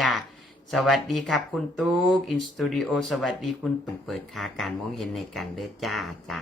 จ้าสวัสดีครับคุณตุ๊กอินสตูดิโอสวัสดีคุณปุ่นเปิดคาการมองเห็นในกันเด้อจ้าจ้า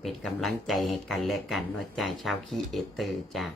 เป็นกำลังใจให้กันและกันเนาะจ้าชาวคีเอเตอร์จ้า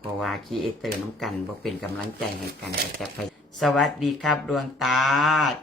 เพราะว่าคีเอเตอร์น้ำกันบ่เป็นกำลังใจให้กันก็จะไปสวัสดีครับดวงตา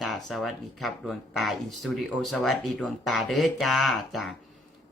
จ้าสวัสดีครับดวงตาอินสตูดิโอสวัสดีดวงตาเด้อจ้าจ้า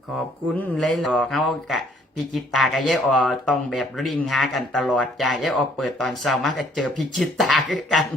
ขอบคุณเลยหลอเขากะ พี่จิตตากับยายออต้องแบบริ่งหากันตลอดจ้ายายออเปิดตอนเช้ามาก็เจอพี่จิตตาคือกัน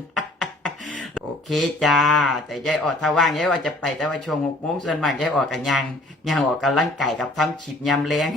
โอเคจ้า แต่ยายออถ้าว่างยายออจะไปแต่ว่าช่วงหกโมงส่วนมากยายออกันยังยังออกกำลังไกายกับทำขีดยำเลี้ยง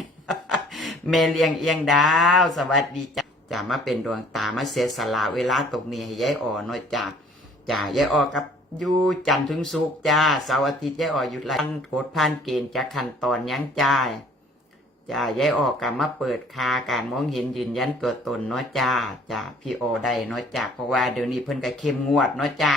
เมเลียงเอียงดาว สวัสดีจ้าจะมาเป็นดวงตามาเสียสละเวลาตรงนี้ให้ยายอ่อเนาะจ้าจ้ายายออกับอยู่จันทร์ถึงศุกร์จ้าเสาร์อาทิตย์ยายออหยุดไล่กดผ่านเกณฑ์จากขั้นตอนยังจ้า จ้ายายออกับมาเปิดคาการมองเห็นยืนยันตัวตนเนาะจ้าจ้าพี่โอได้เนาะจ้าเพราะว่าเดี๋ยวนี้เพิ่นก็เข้มงวดเนาะจ้า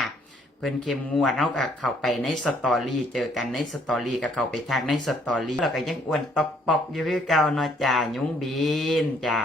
เพิ่นเข้มงวดเนาะก็เข้าไปในสตอรี่เจอกันในสตอรี่ก็เข้าไปทางในสตอรี่แล้วก็ยังอ้วนตอกปอกอยู่คือเก่าเนาะจ้ายุงบินจ้า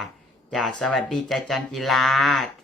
จ้าสวัสดีจ้าจันจิลา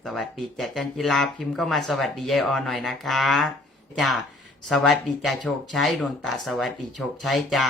สวัสดีจ้าจันจิลาพิมพ์เข้ามาสวัสดียายออหน่อยนะคะจ้าสวัสดีจ้าโชคชัยดวงตาสวัสดีโชคชัยจ้า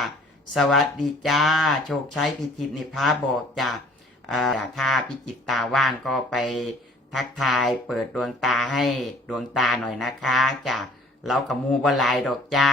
สวัสดีจ้า โชคชัยพิทิพย์นิพาบอกจาเอ่อถ้าพิจิตตาว่างก็ไปทักทายเปิดดวงตาให้ดวงตาหน่อยนะคะจ้าเรากับมูบลายดอกจ้า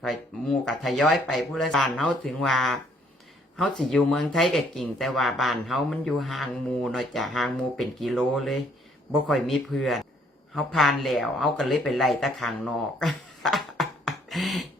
คอยมูกับทยอยไปผู้ละสานเฮาถึงว่าเฮาสิอยู่เมืองไทยก็จริงแต่ว่าบ้านเฮามันอยู่ห่างมู่เนาะจ้ะห่างมูเป็นกิโลเลยบ่ค่อยมีเพื่อนเฮาผ่านแล้วเฮาก็เลยไปไล่ตะข้างนอก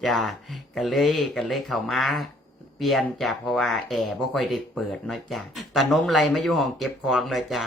จ้ะก็เลยก็เลยเข้ามา เปลี่ยนจ้ะเพราะว่าแอร์บ่ค่อยได้เปิดเนาะจ้ะตานมไล่มาอยู่ห้องเก็บของเลยจ้ะ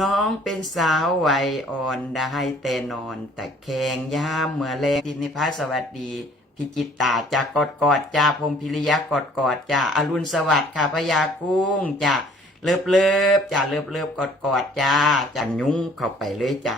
น้องเป็นสาววัยอ่อนได้แต่นอน แต่แขงยามเมื่อแลงทินิพาสวัสดีพิจิตตาจากกอดกอดจ่าพรมพิริยะกอดกอดจ่าอรุณสวัสดิ์ค่ะพญากุ้งจ่าเลิบเลิบจ่าเลิบเลิบกอดกอดจ่าจ่ายุ้งเข้าไปเลยจ่า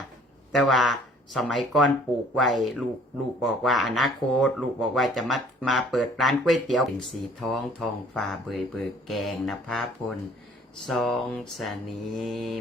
แต่ว่า สมัยก่อนปลูกไว้ลูกลูกบอกว่าอนาคต ลูกบอกว่าจะมามาเปิดร้านก๋วยเตี๋ยวเป็นสีทองทองฟ้าเบยเบยแกงนภาพลซองสนิ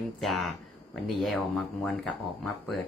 มจ่าวันนี้ยายออกมามวนก็ออกมาเปิด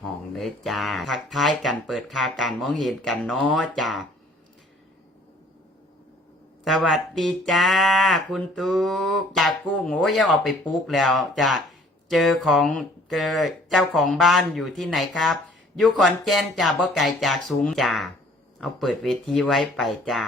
ห้องเลยจ้าทักทายกันเปิดคาการมองเห็นกันเนาะจ้าสวัสดีจ้า คุณตุ๊กจากกุ้งโอ้ยยังออกไปปลูกแล้วจ้า เจอของเจอเจ้าของบ้านอยู่ที่ไหนครับ อยู่ขอนแก่นจ้าบ่ไก่จากสูงจ้าเอาเปิดเวทีไว้ไปจ้า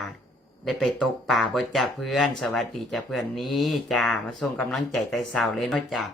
ได้ไปตกป่าบ่จ้าเพื่อน สวัสดีจ้าเพื่อนนี้จ้ามาส่งกำลังใจใจเศร้าเลยเนาะจ้า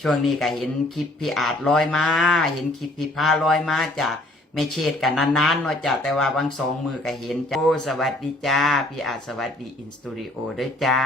ช่วงนี้ก็เห็นคลิปพี่อาจลอยมา เห็นคลิปพี่พาลอยมาจ้ะไม่เช็ดกันนานๆเนาะจ้ะแต่ว่าบางสองมือก็เห็นจ้ะโอ้สวัสดีจ้าพี่อาจสวัสดีอินสตูดิโอด้วยจ้า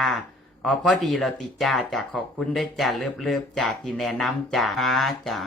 อ๋อพอดีเราติดจ้าจ้ะขอบคุณด้วยจ้าเลิฟเลิฟๆจ้าที่แนะนำจ้าจ้า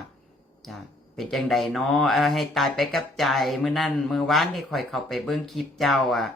จ้าเป็นจังใดเนาะเออให้ตายไปกับใจเมื้อนั่นเมื้อวานที่คอยเข้าไปเบิ่งคลิปเจ้าอะ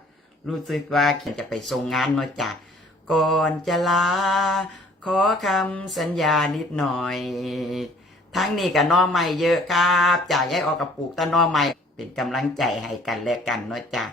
รู้สึกว่าเขียนจะไปส่งงานเนาะจ้ะก่อนจะลา ขอคำสัญญานิดหน่อย ทั้งนี้กับน้อใหม่เยอะครับจ่าย้ายออกกับปลูกต้นน้อใหม่เป็นกำลังใจให้กันและกันเนาะจ้ะ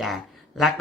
จ้ะ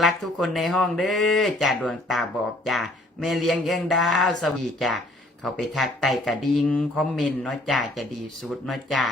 รักๆทุกคนในห้องเด้อจ้ะดวงตาบอกจ้ะ แม่เลี้ยงเอี้ยงดาวสวีจ้ะเขาไปทักไต่กระดิ่งคอมเมนต์เนาะจ้ะจะดีสุดเนาะจ้ะ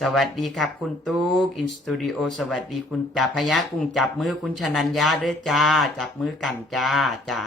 สวัสดีครับคุณตุ๊กอินสตูดิโอสวัสดีคุณจ่าพยากุ้งจับมือคุณชนัญญาด้อจ้า จับมือกันจ้าจ้า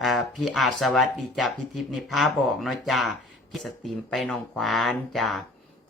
อ่าพี่อาสวัสดีจ้าพี่ทิพย์นิพาบอกเนาะจ้าพี่สตรีมไปน้องขวานจ้า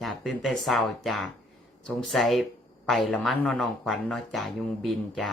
จ้าตื่นแต่เช้าจ้าสงสัยไปละมั้งนาะน้องขวัญเนาะจ้ายุงบินจ้า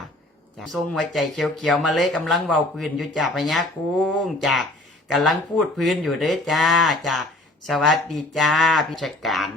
จ้าส่งไว้ใจเขียวๆมาเลยกำลังเว้าพื้นอยู่จ้าพญากุ้งจ้ากำลังพูดพื้นอยู่เด้อจ้าจ้าสวัสดีจ้าพิชการ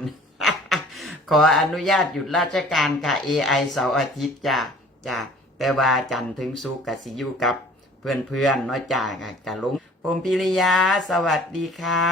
ขออนุญาตหยุดราชการค่ะ AI เสาร์อาทิตย์จ้าจ้าแต่ว่าจันถึงศุกร์กสิยูกับเพื่อนเพื่อนๆเนาจ้าจะลงผมพิริยาสวัสดีค่ะ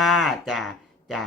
จ้าจ้า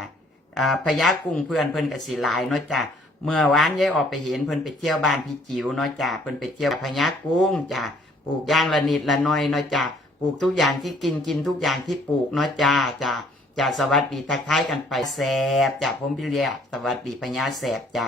อ่าพยากุ้งเพื่อนเพื่อนกับสีลายเนาะจ้า เมื่อวานยายออกไปเห็นเพื่อนไปเที่ยวบ้านพี่จิ๋วเนาะจ้าเพื่อนไปเที่ยวพยากุ้งจ้าปลูกย่างละนิดละน้อยเนาะจ้าปลูกทุกอย่างที่กินกินทุกอย่างที่ปลูกเนาะจ้าจ้าจ้าสวัสดีทักทายกันไปแสบจ้าผมพิริยสวัสดีพญาแสบจ้า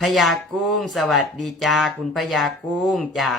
พญากุ้ง สวัสดีจ้าคุณพญากุ้งจ้า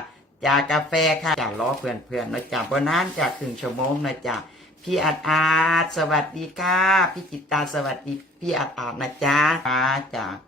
จากาแฟค่ะจาล้อเพื่อนเพื่อนๆนะจ๊ะบนนั้นจาถึงชั่วโมงนะจ๊ะพพี่อาจอาจสวัสดีค่ะพี่จิตตาสวัสดีพี่อาจอาจนะจ๊ะจ้าจ้า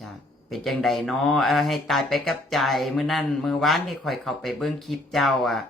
จ้าเป็นจังใดเนาะให้ตายไปกับใจเมื่อนั่นเมื่อวานที่คอยเข้าไปเบิ้องคลิปเจ้าอะ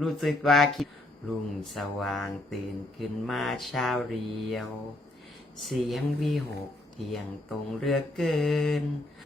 รู้สึกว่าคิดลุงสว่างตื่นขึ้นมาเช้าเรียว เสียงวีหกเที่ยงตรงเรือเกิน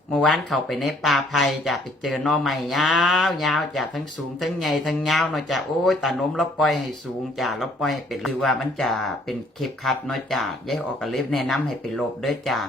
เมื่อวานเข้าไปในป่าไผ่จะไปเจอน่อไม้ยาวยาวจากทั้งสูงทั้งใหญ่ทั้งยาวเนาะจะโอ้ยตาหนมเราปล่อยให้สูงจ้ะเราปล่อยให้เป็นหรือว่ามันจะเป็นเข็บขัดเนาะจะยายออกกับเล็บแนะนำให้ไปหลบเด้อจ้ะ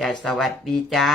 จ้ะสวัสดีจ้า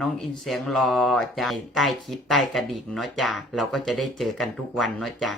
น้องอินเสียงรอจ้ะใต้คลิปใต้กระดิ่งเนาะจ้ะเราก็จะได้เจอกันทุกวันเนาะจ้ะ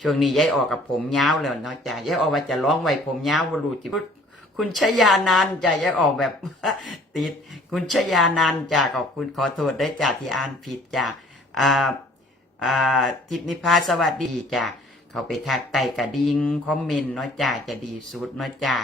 ช่วงนี้ยายออกกับผมยาวแล้วเนาะจ้ะยายออกว่าจะร้องไว้ผมยาววรูจิคุณชยานันจ้ะยายออกแบบติด คุณชยานันจ้ะขอบคุณขอโทษได้วยจ้ะที่อ่านผิดจ้ะอ่าอ่าทิพนิพาสวัสดีจ้ะเขาไปทักไต่กระดิ่งคอมเมนต์เนาะจ้ะจะดีสุดเนาะจ้ะ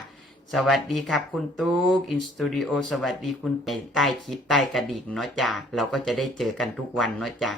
สวัสดีครับคุณตุ๊กอินสตูดิโอสวัสดีคุณใต้คลิปใต้กระดิ่งเนาะจ้ะเราก็จะได้เจอกันทุกวันเนาะจ้ะ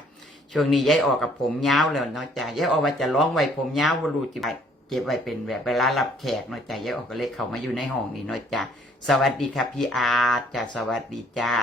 ช่วงนี้ย้ายออกกับผมยาวแล้วเนาะจ้ะย้ายออกว่าจะร้องไว้ผมยาววรูจิเก็บไว้เป็นแบบเวลารับแขกเนาะจ้ะย้ายออกก็เลยเขามาอยู่ในห้องนี้เนาะจ้ะสวัสดีครับพี่อาร์จ้ะสวัสดีจ้า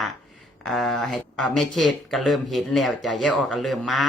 เอ่อให้เอ่อแม่เชดก็เริ่มเห็นแล้วจ้ะยายออกก็เริ่มมา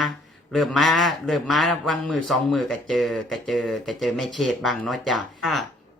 เริ่มมาเริ่มมาวางมือสองมือก็เจอก็เจอก็เจอแม่เชดบ้างเนาะจ้ะอะ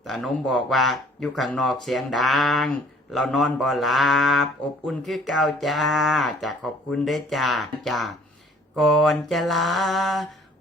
ตาโนมบอกว่าอยู่ข้างนอกเสียงดัง เรานอนบ่หลับ อบอุ่นคือเก่าจ้าจ้ะขอบคุณเด้จ้าจ้าก่อนจะลา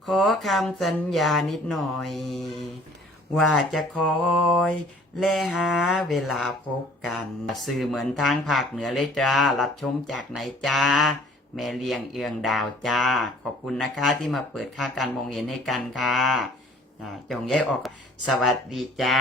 ขอคำสัญญานิดหน่อย ว่าจะคอยและหาเวลาพบกัน สื่อเหมือนทางภาคเหนือเลยจ้า รับชมจากไหนจ้า แม่เลียงเอืองดาวจ้า ขอบคุณนะคะที่มาเปิดค่าการมองเห็นให้กันค่ะ จงย้ายออก สวัสดีจ้า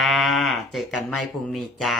เจอกันไม่พรุ่งนี้จ้า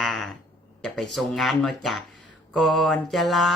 จะไปส่งงานเนาะจ้าก่อนจะลา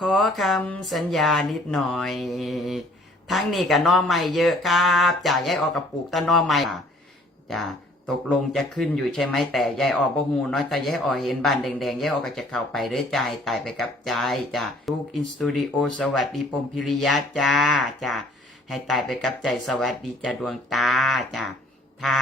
ขอคำสัญญานิดหน่อย ทั้งนี้กับนอใหม่เยอะครับจ่าย้ายออกกับปลูกต้นนอใหม่จ้าตกลงจะขึ้นอยู่ใช่ไหมแต่ยายออกบ่หูน้อยแต่ยายออกเห็นบ้านแดงๆยายออกก็จะเข้าไปด้วยใจตายไปกับใจจ้าลูกอินสตูดิโอสวัสดีปมพิริยะจ้าจ้า ให้ตายไปกับใจสวัสดีจ้าดวงตาจ้าถ้า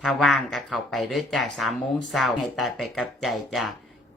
ถ้าว่างก็เข้าไปด้วยจ้าสามโมงเช้าให้ตายไปกับใจจ้า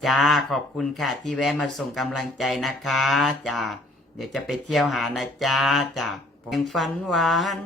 จ้าขอบคุณค่ะที่แวะมาส่งกำลังใจนะคะจ้าเดี๋ยวจะไปเที่ยวหานะจ้าจ้าผมฝันหวาน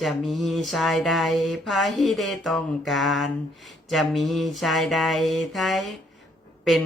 จะมีชายใดพายได้ต้องการ จะมีชายใดไทยเป็น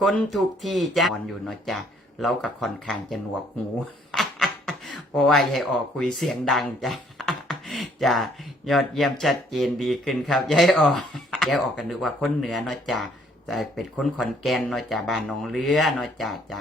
คนทุกที่จ้าอนอยู่เนาะจ้าเราก็ค่อนข้างจะหนวกหู เพราะว่ายายออกคุยเสียงดังจ้าจ้ายอดเยี่ยมชัดเจนดีขึ้นครับยายออกยายออกกันนึกว่าคนเหนือเนาะจ้าแต่เป็นคนขอนแก่นเนาะจ้าบ้านหนองเรือเนาะจ้าจ้า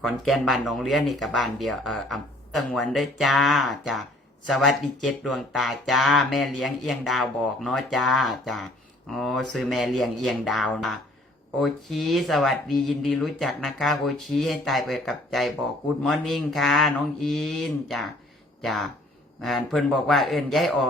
ขอนแก่นบ้านหนองเลี้ยนี่กับบ้านเดียวเอออำตังวนด้วยจ้าจ้าสวัสดีเจ็ดดวงตาจ้า แม่เลี้ยงเอียงดาวบอกเนาะจ้าจ้าโอ้ซื้อแม่เลี้ยงเอียงดาวนะ โอชีสวัสดียินดีรู้จักนะคะ โอชีให้ตายไปกับใจบอกกูดมอร์นิ่งค่ะ น้องอินจ้าจ้าอ่าเพื่อนบอกว่าเอิญย้ายออ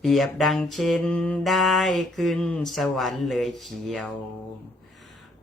เปรียบดังเช่นได้ขึ้นสวรรค์เลยเชียว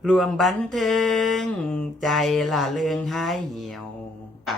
รวมบันเทิงใจละเริงหายเหี่ยว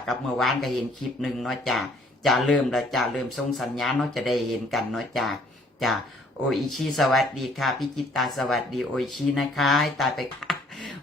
กับเมื่อวานก็เห็นคลิปหนึ่งเนาะจ้าจะเริ่มแล้วจะเริ่มส่งสัญญาณเนาะจะได้เห็นกันเนาะจ้าจ้า โออิชิสวัสดีค่ะพี่จิตตาสวัสดีโออิชินะคะให้ตายไป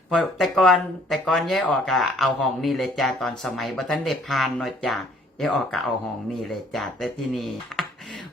พอแต่ก่อนแต่ก่อนย้ายออกอะเอาห้องนี่เลยจ้าตอนสมัยบัทันได้พานเนาะจ้าย้ายออกก็เอาห้องนี่เลยจ้าแต่ที่นี่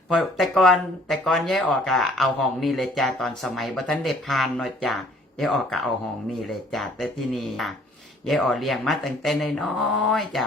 พอแต่ก่อนแต่ก่อนย้ายออกอะเอาห้องนี่เลยจ้าตอนสมัยบัทันได้พานเนาะจ้ายายออกก็เอาห้องนี่เลยจ้ะแต่ที่นี่จ้ะยายออกเลี้ยงมาตั้งแต่น้อยๆจ้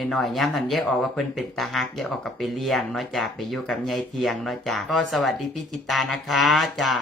ะน้อยๆย้ำทันแยายออกว่าเพิ่นเป็นตาฮักแยายออกก็ไปเลี้ยงเนาะจ้ะไปอยู่กับยายเทียงเนาะจ้ะก็สวัสดีพี่จิตตานะคะจ้า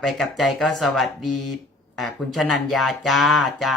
ไปกับใจก็สวัสดีคุณชนัญญาจ้าจ้า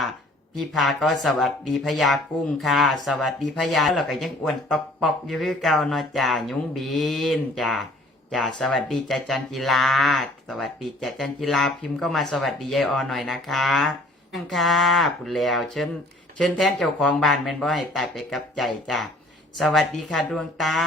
พี่พาก็สวัสดีพญากุ้งค่ะ สวัสดีพญาแล้วก็ยังอ้วนตอกปอกอยู่คือเก่าเนาะจ้ะยุ้งบินจ้าจ้าสวัสดีจ้าจันจิลาสวัสดีจ้าจันจิลาพิมพ์ก็มาสวัสดียายออหน่อยนะคะนั่งค่ะปุณแล้วเชิญ เชิญแทนเจ้าของบ้านแม่นบ่ให้ตายไปกับใจจ้าสวัสดีค่ะดวงตา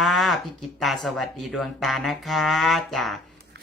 พี่กิตตาสวัสดีดวงตานะคะจ้า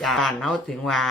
จ้าบ้านเฮาถึงว่า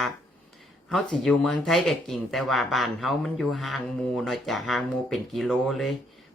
เฮาสิอยู่เมืองไทยก็จริง แต่ว่าบ้านเฮามันอยู่ห่างหมู่เนาะจ้าห่างหมู่เป็นกิโลเลย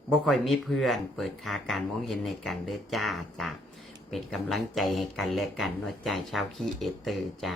บ่ค่อยมีเพื่อน เปิดคาการมองเห็นในกันเด้อจ้าจ้าเป็นกำลังใจให้กันและกันเนาะจ้าชาวคีเอเตอร์จ้า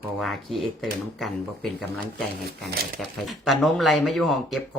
เพราะว่าคีเอเตอร์น้องกันบ่เป็นกำลังใจให้กันก็จะไปตะนมไรมาอยู่ห้องเก็บของ